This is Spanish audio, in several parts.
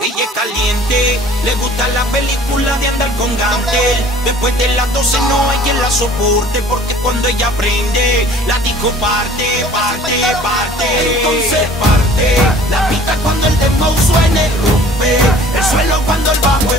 Ella es caliente, le gusta la película de andar con Gantel. Después de las 12 no hay quien la soporte, porque cuando ella prende, la disco parte, parte, parte. Entonces parte, la pista cuando el dembow suene, rompe. El suelo cuando el bajo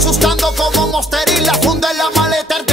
asustando como Monster y funda en la maleta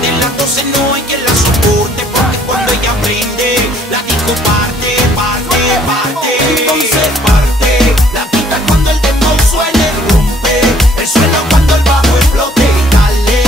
de las 12 no hay quien la soporte, porque cuando ella prende, la disco parte, parte, parte. Entonces parte, la pista cuando el dembow suene, rompe. El suelo cuando el bajo explote dale.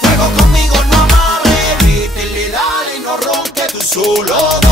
Fuego conmigo, no amarre, métele, dale, no ronque, tú solo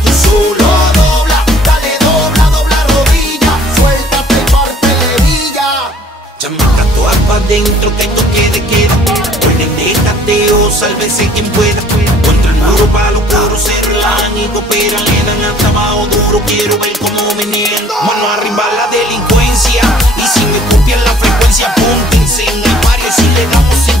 todas pa' dentro, que esto quede, queda. Ponen de tateo, sálvese quien pueda. Contra el muro, pa' los coros se relajan y cooperan. Le dan hasta abajo duro, quiero ver cómo menean. Mano arriba la delincuencia. Y si me copian la frecuencia, apúntense. En el barrio si le damos sin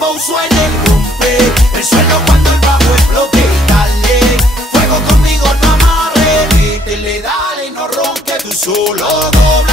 dembow suene, rompe el suelo cuando el bajo explote. Dale, fuego conmigo no amarre, métele, dale, no ronque, tú solo doble.